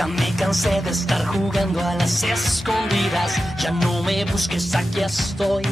Ya me cansé de estar jugando a las escondidas. Ya no me busques, aquí estoy.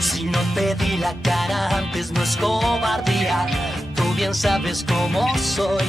Si no te di la cara antes, no es cobardía. Tú bien sabes cómo soy.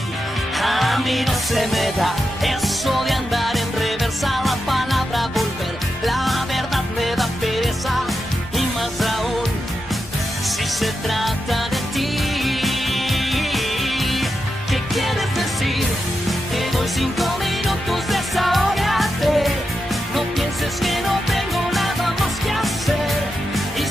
A mí no se me da eso de andar en reversa. La palabra volver, la verdad me da pereza. Y más aún, si se trata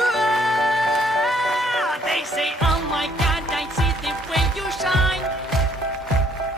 Ah, They say, oh my God, I see the way you shine.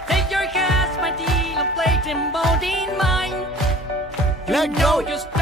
Take your gas, my deal, plate and both in mine. Let you know go.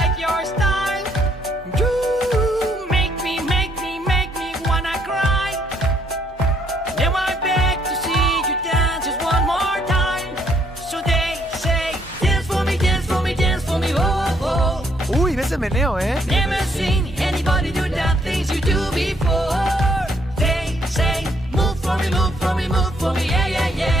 Ese meneo, ¿eh? Never seen anybody do the things you do before. They say, move for me, move for me, move for me, yeah, yeah, yeah.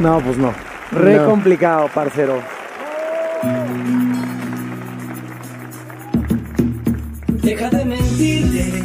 No, pues no. Re No. complicado, parcero. Deja de mentirte.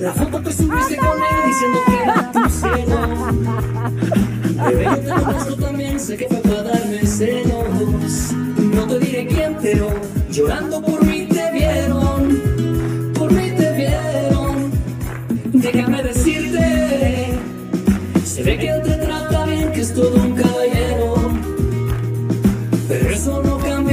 La foto que subiste con él diciendo que era tu celo. Bebé, yo te conozco también, sé que fue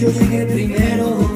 yo llegué primero.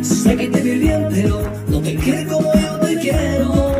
Sé que te bien, pero no te quiere como yo te quiero.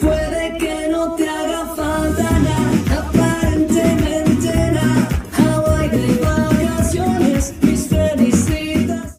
Puede que no te haga falta nada, aparentemente nada. Hawaii de vacaciones, mis felicitas.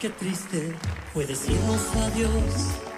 Qué triste fue decirnos adiós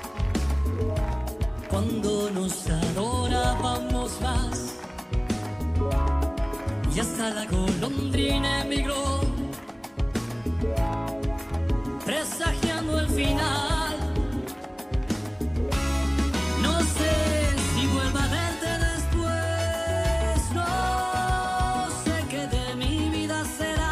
cuando nos adorábamos más. Y hasta la golondrina emigró presagiando el final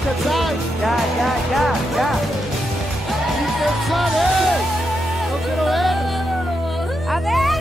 descansar. Ya, ya, ya, ya. Descansar, eh. No quiero ver. A ver.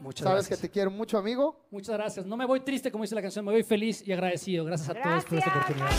Muchas Sabes gracias. que te quiero mucho, amigo. Muchas gracias. No me voy triste, como dice la canción, me voy feliz y agradecido. Gracias a gracias, todos por esta oportunidad.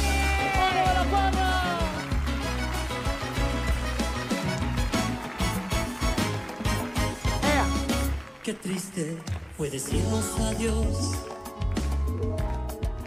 Qué triste fue decirnos adiós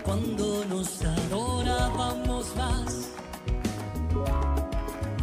cuando nos adorábamos más.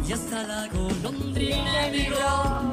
Y hasta la golondrina emigró